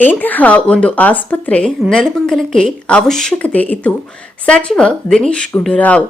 ಇಂತಹ ಒಂದು ಆಸ್ಪತ್ರೆ ನೆಲಮಂಗಲಕ್ಕೆ ಅವಶ್ಯಕತೆ ಇತ್ತು ಸಚಿವ ದಿನೇಶ್ ಗುಂಡೂರಾವ್.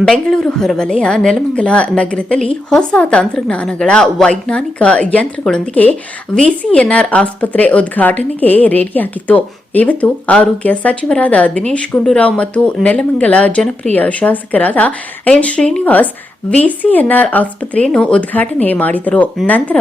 ಬೆಂಗಳೂರು ಹೊರವಲಯ ನೆಲಮಂಗಲ ನಗರದಲ್ಲಿ ಹೊಸ ತಂತ್ರಜ್ಞಾನಗಳ ವೈಜ್ಞಾನಿಕ ಯಂತ್ರಗಳೊಂದಿಗೆ ವಿಸಿಎನ್ಆರ್ ಆಸ್ಪತ್ರೆ ಉದ್ಘಾಟನೆಗೆ ರೆಡಿಯಾಗಿತ್ತು. ಇವತ್ತು ಆರೋಗ್ಯ ಸಚಿವರಾದ ದಿನೇಶ್ ಗುಂಡೂರಾವ್ ಮತ್ತು ನೆಲಮಂಗಲ ಜನಪ್ರಿಯ ಶಾಸಕರಾದ ಎನ್ ಶ್ರೀನಿವಾಸ್ ವಿಸಿಎನ್ಆರ್ ಆಸ್ಪತ್ರೆಯನ್ನು ಉದ್ಘಾಟನೆ ಮಾಡಿದರು. ನಂತರ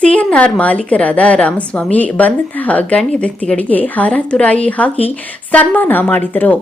ಸಿಎನ್ಆರ್ ಮಾಲೀಕರಾದ ರಾಮಸ್ವಾಮಿ ಬಂದಂತಹ ಗಣ್ಯ ವ್ಯಕ್ತಿಗಳಿಗೆ ಹಾರಾತುರಾಯಿ ಹಾಕಿ ಸನ್ಮಾನ ಮಾಡಿದರು.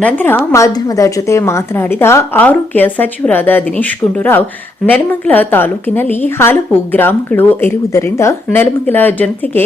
ನಂತರ ಮಾಧ್ಯಮದ ಜೊತೆ ಮಾತನಾಡಿದ ಆರೋಗ್ಯ ಸಚಿವರಾದ ದಿನೇಶ್ ಗುಂಡೂರಾವ್, ನೆಲಮಂಗಲ ತಾಲೂಕಿನಲ್ಲಿ ಹಲವು ಗ್ರಾಮಗಳು ಇರುವುದರಿಂದ ನೆಲಮಂಗಲ ಜನತೆಗೆ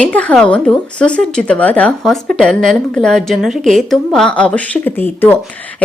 ಇಂತಹ ಒಂದು ಸುಸಜ್ಜಿತವಾದ ಹಾಸ್ಪಿಟಲ್ ನೆಲಮಂಗಲ ಜನರಿಗೆ ತುಂಬಾ ಅವಶ್ಯಕತೆ ಇತ್ತು.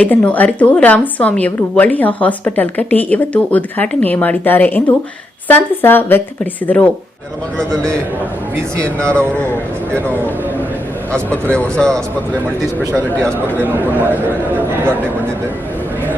ಇದನ್ನು ಅರಿತು ರಾಮಸ್ವಾಮಿಯವರು ಒಳ್ಳೆಯ ಹಾಸ್ಪಿಟಲ್ ಕಟ್ಟಿ ಇವತ್ತು ಉದ್ಘಾಟನೆ ಮಾಡಿದ್ದಾರೆ ಎಂದು ಸಂತಸ ವ್ಯಕ್ತಪಡಿಸಿದರು. ನೆಲಮಂಗಲದಲ್ಲಿ ಬಿಸಿಎನ್ಆರ್ ಅವರು ಏನು ಆಸ್ಪತ್ರೆ, ಹೊಸ ಆಸ್ಪತ್ರೆ ಮಲ್ಟಿ ಸ್ಪೆಷಾಲಿಟಿ ಆಸ್ಪತ್ರೆಯನ್ನು ಓಪನ್ ಮಾಡಿದ್ದಾರೆ. ಉದ್ಘಾಟನೆ ಬಂದಿದ್ದೆ.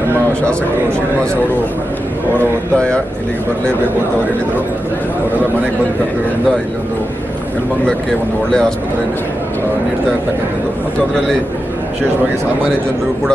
ನಮ್ಮ ಶಾಸಕರು ಶ್ರೀನಿವಾಸ್ ಅವರು ಅವರ ಒತ್ತಾಯ ಇಲ್ಲಿಗೆ ಬರಲೇಬೇಕು ಅಂತ ಅವ್ರು ಹೇಳಿದರು. ಅವರೆಲ್ಲ ಮನೆಗೆ ಬಂದು ಕರೆದಿರೋದ್ರಿಂದ ಇಲ್ಲೊಂದು ನೆಲಮಂಗಲಕ್ಕೆ ಒಂದು ಒಳ್ಳೆಯ ಆಸ್ಪತ್ರೆ ಆ, ನೀಡ್ತಾ ಇರ್ತಕ್ಕಂಥದ್ದು. ಮತ್ತು ಅದರಲ್ಲಿ ವಿಶೇಷವಾಗಿ ಸಾಮಾನ್ಯ ಜನರು ಕೂಡ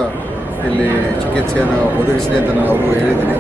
ಇಲ್ಲಿ ಚಿಕಿತ್ಸೆಯನ್ನು ಒದಗಿಸಲಿ ಅಂತ ನಾನು ಅವರು ಹೇಳಿದ್ದೀನಿ.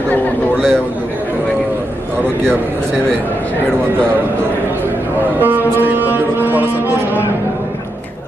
ಇದು ಒಂದು ಒಳ್ಳೆಯ ಒಂದು ಆರೋಗ್ಯ ಸೇವೆ ನೀಡುವಂಥ ಒಂದು ಬಂದಿರೋದು ಭಾಳ ಸಂತೋಷ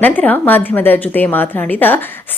ನಂತರ ಮಾಧ್ಯಮದ ಜೊತೆ ಮಾತನಾಡಿದ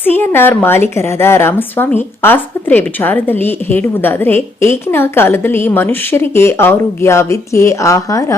ಸಿಎನ್ಆರ್ ಮಾಲೀಕರಾದ ರಾಮಸ್ವಾಮಿ ಆಸ್ಪತ್ರೆ ವಿಚಾರದಲ್ಲಿ ಹೇಳುವುದಾದರೆ, ಈಗಿನ ಕಾಲದಲ್ಲಿ ಮನುಷ್ಯರಿಗೆ ಆರೋಗ್ಯ, ವಿದ್ಯೆ, ಆಹಾರ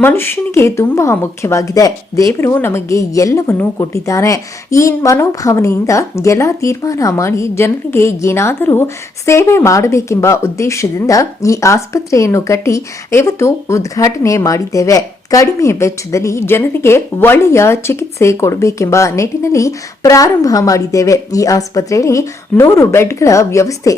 ಮನುಷ್ಯನಿಗೆ ತುಂಬಾ ಮುಖ್ಯವಾಗಿದೆ. ದೇವರು ನಮಗೆ ಎಲ್ಲವನ್ನೂ ಕೊಟ್ಟಿದ್ದಾನೆ. ಈ ಮನೋಭಾವನೆಯಿಂದ ಎಲ್ಲ ತೀರ್ಮಾನ ಮಾಡಿ ಜನರಿಗೆ ಏನಾದರೂ ಸೇವೆ ಮಾಡಬೇಕೆಂಬ ಉದ್ದೇಶದಿಂದ ಈ ಆಸ್ಪತ್ರೆಯನ್ನು ಕಟ್ಟಿ ಇವತ್ತು ಉದ್ಘಾಟನೆ ಮಾಡಿದ್ದೇವೆ. ಕಡಿಮೆ ವೆಚ್ಚದಲ್ಲಿ ಜನರಿಗೆ ಒಳ್ಳೆಯ ಚಿಕಿತ್ಸೆ ಕೊಡಬೇಕೆಂಬ ನಿಟ್ಟಿನಲ್ಲಿ ಪ್ರಾರಂಭ ಮಾಡಿದ್ದೇವೆ. ಈ ಆಸ್ಪತ್ರೆಯಲ್ಲಿ ನೂರು ಬೆಡ್ಗಳ ವ್ಯವಸ್ಥೆ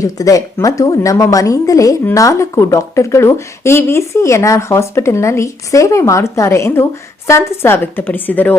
ಇರುತ್ತದೆ ಮತ್ತು ನಮ್ಮ ಮನೆಯಿಂದಲೇ ನಾಲ್ಕು ಡಾಕ್ಟರ್ಗಳು ಈ ವಿಸಿಎನ್ಆರ್ ಹಾಸ್ಪಿಟಲ್ನಲ್ಲಿ ಸೇವೆ ಮಾಡುತ್ತಾರೆ ಎಂದು ಸಂತಸ ವ್ಯಕ್ತಪಡಿಸಿದರು.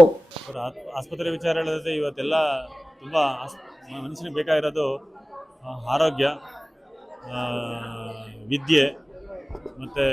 ಆಸ್ಪತ್ರೆ ವಿಚಾರ ಇವತ್ತೆಲ್ಲ ತುಂಬಾ ಬೇಕಾಗಿರೋದು ಆರೋಗ್ಯ ವಿದ್ಯೆ ಮತ್ತು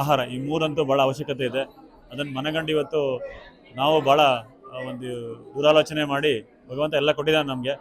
ಆಹಾರ, ಈ ಮೂರಂತೂ ಭಾಳ ಅವಶ್ಯಕತೆ ಇದೆ. ಅದನ್ನು ಮನಗಂಡು ಇವತ್ತು ನಾವು ಭಾಳ ಒಂದು ದುರಾಲೋಚನೆ ಮಾಡಿ, ಭಗವಂತ ಎಲ್ಲ ಕೊಟ್ಟಿದ್ದಾನೆ ನಮಗೆ.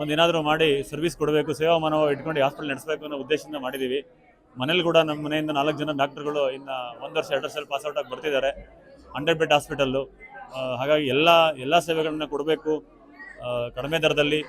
ಒಂದು ಏನಾದರೂ ಮಾಡಿ ಸರ್ವಿಸ್ ಕೊಡಬೇಕು, ಸೇವಾ ಮನೋಭಾವ ಇಟ್ಕೊಂಡು ಹಾಸ್ಪಿಟಲ್ ನಡೆಸಬೇಕು ಅನ್ನೋ ಉದ್ದೇಶದಿಂದ ಮಾಡಿದ್ದೀವಿ ಮನೇಲಿ ಕೂಡ ನಮ್ಮ ಮನೆಯಿಂದ ನಾಲ್ಕು ಜನ ಡಾಕ್ಟರ್ಗಳು ಇನ್ನು ಒಂದು ವರ್ಷ, ಎರಡು ವರ್ಷದಲ್ಲಿ ಪಾಸ್ ಔಟ್ ಆಗಿ ಬರ್ತಿದ್ದಾರೆ. ಹಂಡ್ರೆಡ್ ಬೆಡ್ ಹಾಸ್ಪಿಟಲ್ಲು ಹಾಗಾಗಿ ಎಲ್ಲ ಎಲ್ಲ ಸೇವೆಗಳನ್ನ ಕೊಡಬೇಕು. ಕಡಿಮೆ ದರದಲ್ಲಿ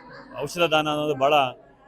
ಔಷಧ ದಾನ ಅನ್ನೋದು ಭಾಳ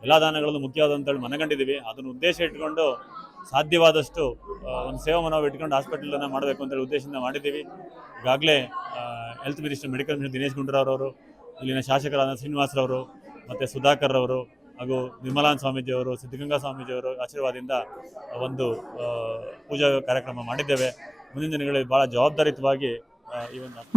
ಎಲ್ಲ ದಾನಗಳಲ್ಲೂ ಮುಖ್ಯವಾದ ಅಂತೇಳಿ ಮನಗಂಡಿದ್ದೀವಿ ಅದನ್ನು ಉದ್ದೇಶ ಇಟ್ಕೊಂಡು ಸಾಧ್ಯವಾದಷ್ಟು ಒಂದು ಸೇವಾ ಮನೋಭಾವ ಇಟ್ಕೊಂಡು ಹಾಸ್ಪಿಟಲನ್ನು ಮಾಡಬೇಕು ಅಂತೇಳಿ ಉದ್ದೇಶದಿಂದ ಮಾಡಿದ್ದೀವಿ. ಈಗಾಗಲೇ health minister medical minister Dinesh Gundurao ಅವರು ಇಲ್ಲಿನ ಶಾಸಕರಾದ ಶ್ರೀನಿವಾಸರವರು, ಮತ್ತು ಸುಧಾಕರ್ ಅವರು ಹಾಗೂ ನಿರ್ಮಲಾನ್ ಸ್ವಾಮೀಜಿಯವರು, ಸಿದ್ಧಗಂಗಾ ಸ್ವಾಮೀಜಿಯವರು ಆಶೀರ್ವಾದದಿಂದ ಒಂದು ಪೂಜಾ ಕಾರ್ಯಕ್ರಮ ಮಾಡಿದ್ದೇವೆ. ಮುಂದಿನ ದಿನಗಳಲ್ಲಿ ಬಹಳ ಜವಾಬ್ದಾರಿಯುತವಾಗಿ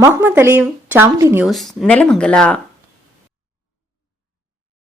ಮೊಹಮ್ಮದ್ ಅಲಿ, ಚಾಮುಂಡಿ ನ್ಯೂಸ್, ನೆಲಮಂಗಲ.